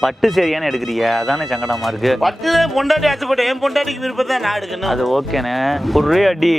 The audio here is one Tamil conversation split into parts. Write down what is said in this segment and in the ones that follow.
பட்டு சரியான எடுக்கிறிய அதானே சங்கடமா இருக்கு. பட்டுதான் பொண்டாட்டி ஆசைப்பட்ட என் பொண்டாட்டிக்கு விருப்பம் தான் நான் எடுக்கணும். அது ஓகேண்ணே. ஒரே அடி.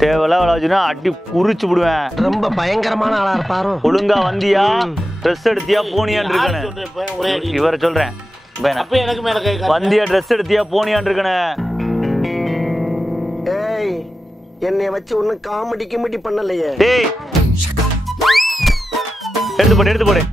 தேவையில்லாம் விளாச்சுன்னா அடி குறிச்சு விடுவேன். ரொம்ப பயங்கரமான ஆளா இருப்பாரோ? ஒழுங்கா வந்தியா? ட்ரெஸ் எடுத்தியா? போனியான்னு அடி. இவரை சொல்றேன். இப்ப என்ன? அப்ப எனக்கு மேல கை காட்டு. வந்தியா? ட்ரெஸ் எடுத்தியா? போனியான்னு இருக்கணும். ஏய் என்னைய வச்சு ஒன்னும் காமெடி கிமெடி பண்ணலையே. டேய். எடுத்து போடு எடுத்து போடு.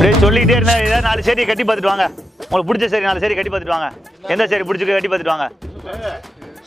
அப்படியே சொல்லிக்கிட்டே இருந்தா ஏதாவது நாலு சேரியை கட்டி பார்த்துட்டு வாங்க. உங்களுக்கு பிடிச்ச சரி நாலு சேரி கட்டி பார்த்துட்டு வாங்க. எந்த சேரி பிடிச்சிக்க கட்டி பார்த்துட்டு வாங்க.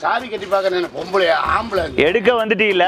சாவி கட்டி பாக்குறேன் பொம்பளை ஆம்பளை எடுக்க வந்துட்டீங்கள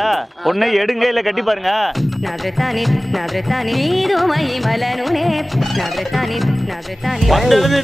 ஒண்ணு எடுங்க இல்ல கட்டி பாருங்க.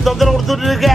தொந்தரவு கொடுத்துட்டு இருக்க.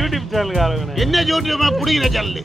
யூடியூப் சேனலுக்கு என்ன யூடியூப் பிடிக்கிற சேனல்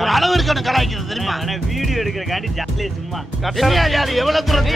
ஒரு அளவு இருக்கணும் கலாய்க்கிறது தெரியுமா? வீடியோ எடுக்கிறக்காண்டி ஜாலியா சும்மா. எவ்வளவு தூரம்